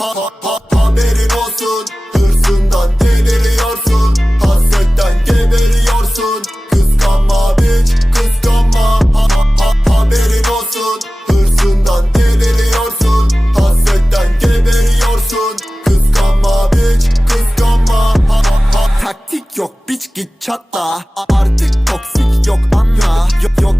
ha, ha, ha, Haberin olsun Hırsından deliriyorsun. Hasretten geberiyorsun. Kıskanma bitch kıskanma. Ha, ha, ha, Haberin olsun Hırsından deliriyorsun. Hasretten geberiyorsun. Kıskanma bitch kıskanma. Ha, ha, ha. Taktik yok bitch git çatla. Artık toksik yok anla. Yok yok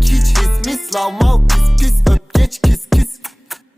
hiç his mis love mau pis pis. Öp geç kiss kiss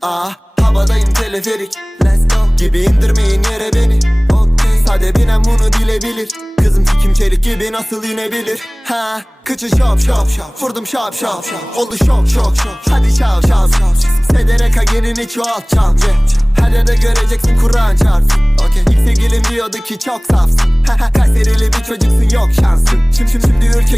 Ah havadayım teleferik. Let's go. Gibi indirmeyin yere beni. Okay. Sade binen bunu bilebilir. Kızım sikim çelik gibi nasıl inebilir? Ha Kıçı şop şop şop Vurdum şop şop şop Oldu şok şok şok. Hadi şov şov şov Sedereka gelini çoğaltacağım. Yeah. Her yerde göreceksin Kur'an çarpsın. Okay. İlk sevgilim diyordu ki çok safsın. Kayserili bir çocuksun yok şansın. Şimdi şimdi, şimdi ülke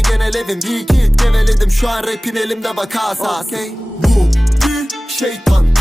genel evim Bir iki geveledim. Şu an rapin elimde bak asas okay. Bu bir şeytan